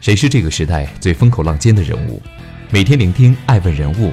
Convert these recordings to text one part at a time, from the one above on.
谁是这个时代最风口浪尖的人物？每天聆听爱问人物，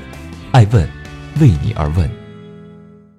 爱问为你而问。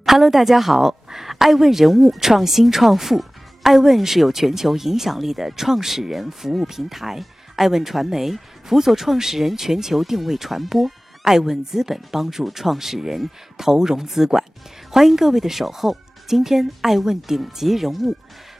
Hello，大家好，爱问人物创新创富，爱问是有全球影响力的创始人服务平台，爱问传媒辅佐创始人全球定位传播，爱问资本帮助创始人投融资管。欢迎各位的守候。今天爱问顶级人物，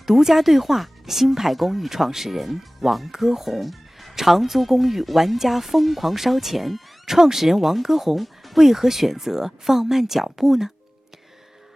独家对话新派公寓创始人王歌红。长租公寓玩家疯狂烧钱，创始人王歌红为何选择放慢脚步呢？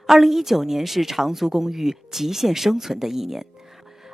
二零一九年是长租公寓极限生存的一年。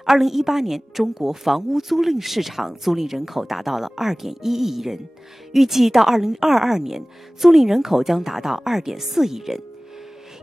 二零一八年，中国房屋租赁市场租赁人口达到了二点一亿人，预计到二零二二年，租赁人口将达到二点四亿人。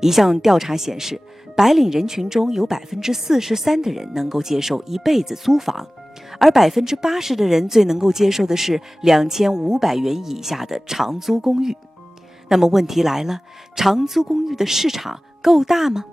一项调查显示，白领人群中有百分之四十三的人能够接受一辈子租房，而百分之八十的人最能够接受的是两千五百元以下的长租公寓。那么问题来了，长租公寓的市场够大吗？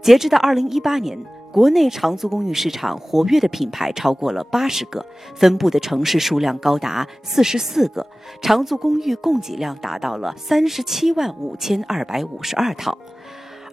截止到二零一八年，国内长租公寓市场活跃的品牌超过了八十个，分布的城市数量高达四十四个，长租公寓供给量达到了三十七万五千二百五十二套。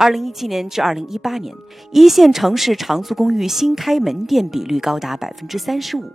二零一七年至二零一八年，一线城市长租公寓新开门店比率高达百分之三十五。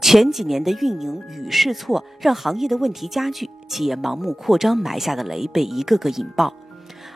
前几年的运营与试错，让行业的问题加剧，企业盲目扩张埋下的雷被一个个引爆。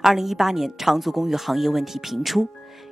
二零一八年，长租公寓行业问题频出，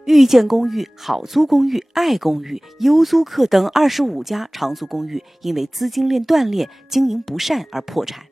遇见公寓、好租公寓、爱公寓、优租客等二十五家长租公寓因为资金链断裂、经营不善而破产。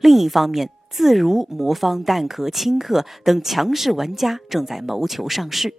另一方面，自如、魔方、蛋壳、轻客等强势玩家正在谋求上市，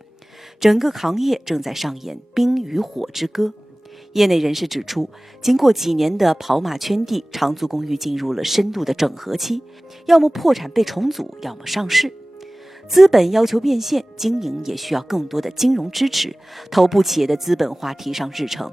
整个行业正在上演冰与火之歌。业内人士指出，经过几年的跑马圈地，长租公寓进入了深度的整合期，要么破产被重组，要么上市。资本要求变现，经营也需要更多的金融支持，头部企业的资本化提上日程。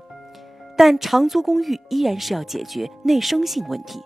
但长租公寓依然是要解决内生性问题。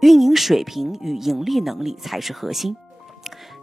运营水平与盈利能力才是核心，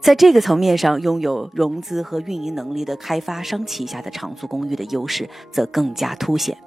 在这个层面上，拥有融资和运营能力的开发商旗下的长租公寓的优势则更加凸显。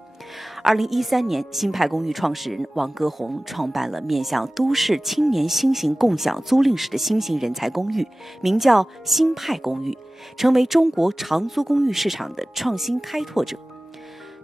二零一三年，新派公寓创始人王歌红创办了面向都市青年新型共享租赁式的新型人才公寓，名叫新派公寓，成为中国长租公寓市场的创新开拓者。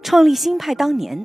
创立新派当年。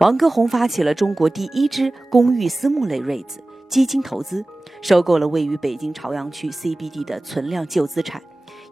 王歌红发起了中国第一支公寓私募类 REITs 基金投资，收购了位于北京朝阳区 CBD 的存量旧资产，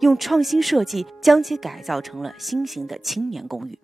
用创新设计将其改造成了新型的青年公寓。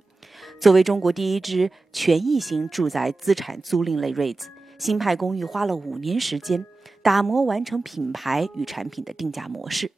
作为中国第一支权益型住宅资产租赁类 REITs，新派公寓花了五年时间打磨完成品牌与产品的定价模式。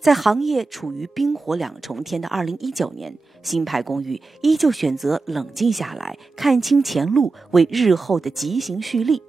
在行业处于冰火两重天的二零一九年，新派公寓依旧选择冷静下来，看清前路，为日后的急行蓄力。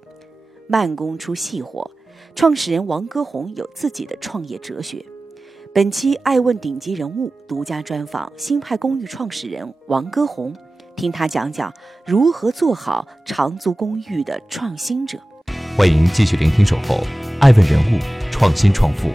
慢工出细活，创始人王歌红有自己的创业哲学。本期爱问顶级人物独家专访新派公寓创始人王歌红，听他讲讲如何做好长租公寓的创新者。欢迎继续聆听守候爱问人物创新创富。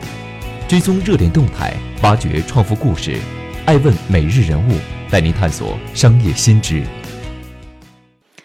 追踪热点动态，挖掘创富故事，爱问每日人物带您探索商业新知。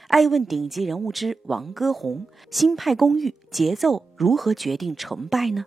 爱问顶级人物之王歌红，新派公寓节奏如何决定成败呢？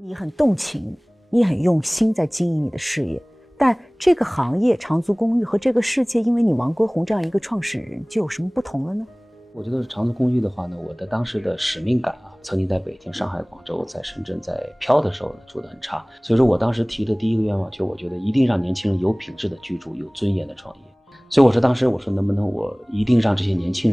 你很动情，你很用心在经营你的事业，但这个行业长租公寓和这个世界，因为你王歌红这样一个创始人，就有什么不同了呢？我觉得长租公寓的话呢，我的当时的使命感啊，曾经在北京、上海、广州，在深圳在漂的时候呢，住得很差，所以说我当时提的第一个愿望，就我觉得一定让年轻人有品质的居住，有尊严的创业。所以我说当时我说能不能我一定让这些年轻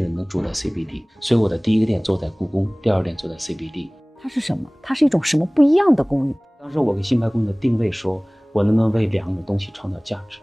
人能住在 CBD，所以我的第一个店坐在故宫，第二店坐在 CBD。它是什么？它是一种什么不一样的公寓？当时我给新派公寓的定位说，我能不能为两种东西创造价值？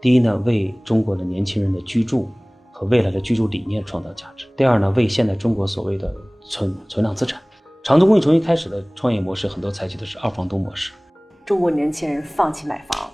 第一呢，为中国的年轻人的居住。和未来的居住理念创造价值。第二呢，为现在中国所谓的存存量资产，长租公寓从一开始的创业模式，很多采取的是二房东模式。中国年轻人放弃买房，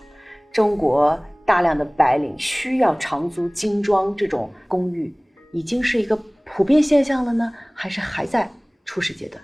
中国大量的白领需要长租精装这种公寓，已经是一个普遍现象了呢，还是还在初始阶段？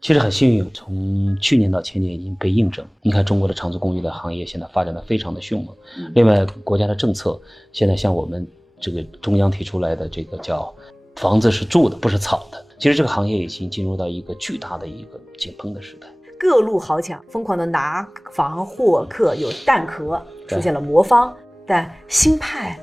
其实很幸运，从去年到前年已经被印证。你看，中国的长租公寓的行业现在发展的非常的迅猛。另外，国家的政策现在像我们。这个中央提出来的这个叫“房子是住的，不是炒的”。其实这个行业已经进入到一个巨大的一个井喷的时代。各路豪强疯狂的拿房获客，有蛋壳出现了魔方，但新派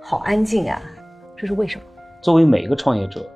好安静啊，这是为什么？作为每一个创业者，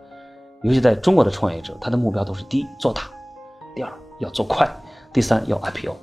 尤其在中国的创业者，他的目标都是：第一，做大；第二，要做快；第三，要 IPO。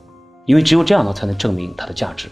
因为只有这样呢，才能证明它的价值。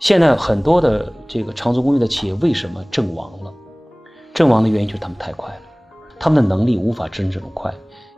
现在很多的这个长租公寓的企业为什么阵亡了？阵亡的原因就是他们太快了，他们的能力无法支撑这么快。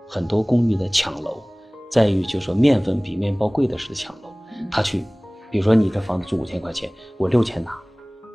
很多公寓的抢楼，在于就是说面粉比面包贵的是抢楼。他去，比如说你这房子租五千块钱，我六千拿，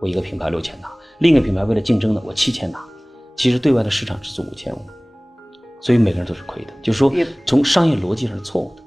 我一个品牌六千拿，另一个品牌为了竞争呢，我七千拿。其实对外的市场只租五千五，所以每个人都是亏的。就是说从商业逻辑上是错误的。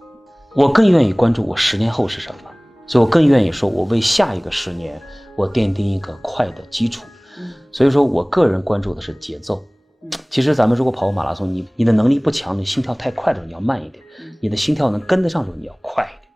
我更愿意关注我十年后是什么，所以我更愿意说，我为下一个十年，我奠定一个快的基础。所以说我个人关注的是节奏。其实咱们如果跑个马拉松，你你的能力不强，你心跳太快的时候你要慢一点；你的心跳能跟得上的时候你要快一点。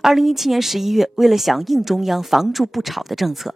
二零一七年十一月，为了响应中央“房住不炒”的政策。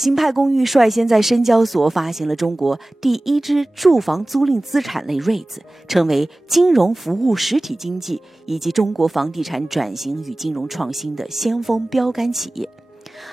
新派公寓率先在深交所发行了中国第一支住房租赁资产类 REITs，成为金融服务实体经济以及中国房地产转型与金融创新的先锋标杆企业。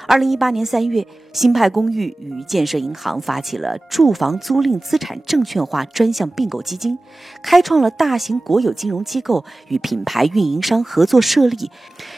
二零一八年三月，新派公寓与建设银行发起了住房租赁资产证券化专项并购基金，开创了大型国有金融机构与品牌运营商合作设立，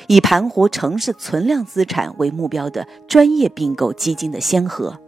以盘活城市存量资产为目标的专业并购基金的先河。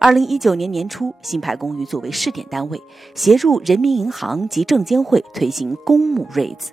二零一九年年初，新派公寓作为试点单位，协助人民银行及证监会推行公募 REITs，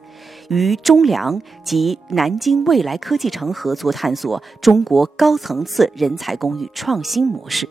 与中粮及南京未来科技城合作探索中国高层次人才公寓创新模式。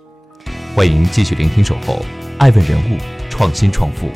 欢迎继续聆听《守候爱问人物创新创富》，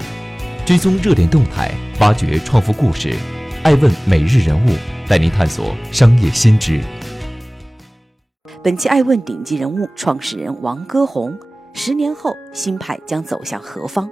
追踪热点动态，挖掘创富故事。爱问每日人物带您探索商业新知。本期爱问顶级人物创始人王歌红，十年后新派将走向何方？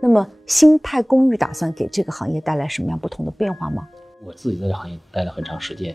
那么新派公寓打算给这个行业带来什么样不同的变化吗？我自己在这行业待了很长时间，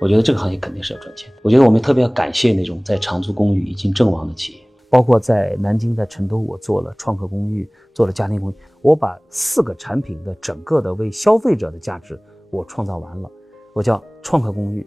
我觉得这个行业肯定是要赚钱。我觉得我们特别要感谢那种在长租公寓已经阵亡的企业，包括在南京、在成都，我做了创客公寓，做了家庭公寓，我把四个产品的整个的为消费者的价值我创造完了，我叫创客公寓、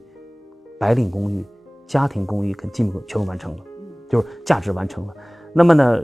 白领公寓。家庭公寓跟进步全部完成了，就是价值完成了。那么呢，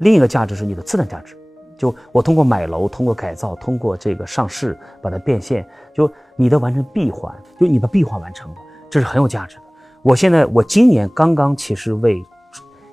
另一个价值是你的资产价值，就我通过买楼、通过改造、通过这个上市把它变现，就你的完成闭环，就你的闭环完成了，这是很有价值的。我现在我今年刚刚其实为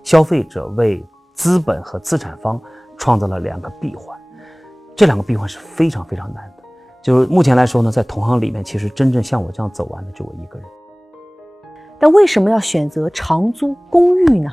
消费者、为资本和资产方创造了两个闭环，这两个闭环是非常非常难的。就是目前来说呢，在同行里面，其实真正像我这样走完的就我一个人。但为什么要选择长租公寓呢？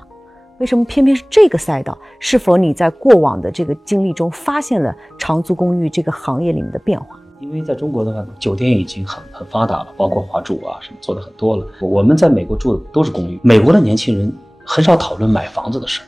为什么偏偏是这个赛道？是否你在过往的这个经历中发现了长租公寓这个行业里面的变化？因为在中国的话，酒店已经很很发达了，包括华住啊什么做的很多了。我们在美国住的都是公寓，美国的年轻人很少讨论买房子的事儿，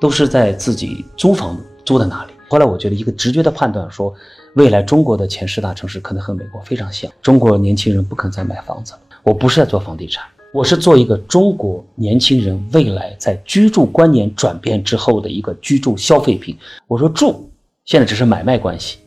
都是在自己租房租在哪里。后来我觉得一个直觉的判断说，未来中国的前十大城市可能和美国非常像。中国年轻人不肯再买房子，我不是在做房地产。我是做一个中国年轻人未来在居住观念转变之后的一个居住消费品。我说住现在只是买卖关系，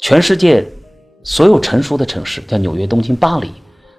全世界所有成熟的城市，像纽约、东京、巴黎，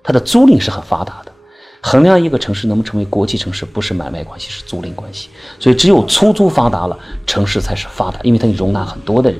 它的租赁是很发达的。衡量一个城市能不能成为国际城市，不是买卖关系，是租赁关系。所以只有出租发达了，城市才是发达，因为它容纳很多的人。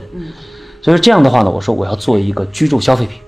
所以这样的话呢，我说我要做一个居住消费品。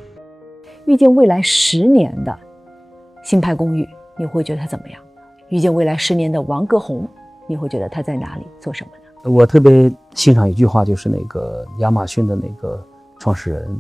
预见未来十年的。新派公寓，你会觉得它怎么样？遇见未来十年的王歌红，你会觉得他在哪里做什么呢？我特别欣赏一句话，就是那个亚马逊的那个创始人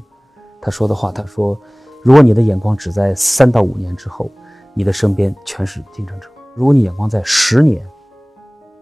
他说的话。他说：“如果你的眼光只在三到五年之后，你的身边全是竞争者；如果你眼光在十年，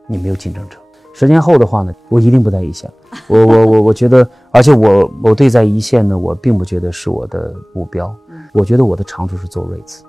你没有竞争者。十年后的话呢，我一定不在一线。我我我我觉得，而且我我对在一线呢，我并不觉得是我的目标。我觉得我的长处是做瑞兹。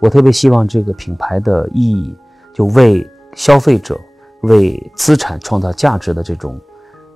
我特别希望这个品牌的意义，就为消费者、为资产创造价值的这种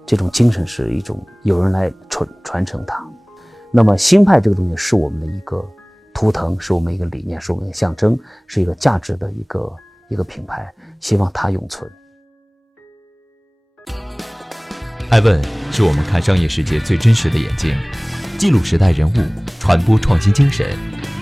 这种精神，是一种有人来传传承它。那么，新派这个东西是我们的一个图腾，是我们一个理念，是我们的象征，是一个价值的一个一个品牌，希望它永存。爱问是我们看商业世界最真实的眼睛，记录时代人物，传播创新精神，